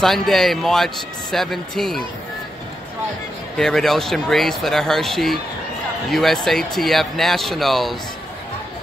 Sunday, March 17th, here at Ocean Breeze for the Hershey USATF Nationals.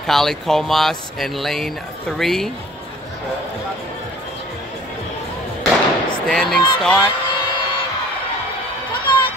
Kylie Comas in lane three. Standing start. Come on!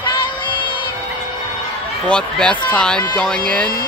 Fourth best time going in.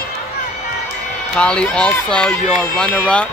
Kylie also your runner-up.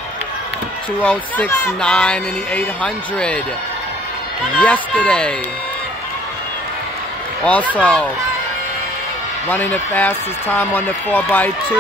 2069 in the 800 yesterday. Also, running the fastest time on the 4x2,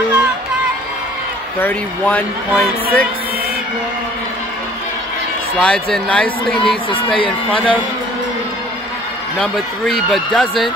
31.6. Slides in nicely, needs to stay in front of number three, but doesn't.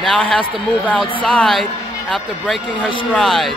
Now has to move outside after breaking her stride.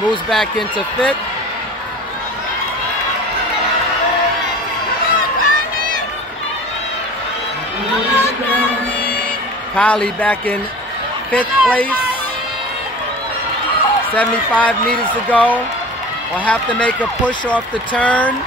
Moves back into fifth. Kylie back in fifth place. 75 meters to go. We'll have to make a push off the turn.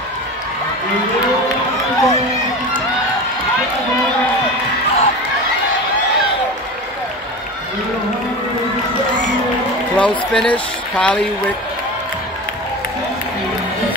Close finish. Kylie with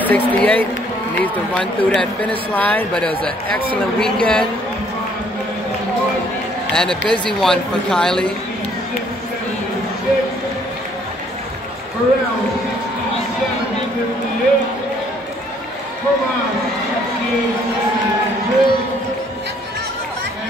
68. Needs to run through that finish line, but it was an excellent weekend and a busy one for Kylie.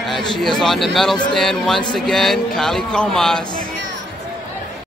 And she is on the medal stand once again, Kylie Comas.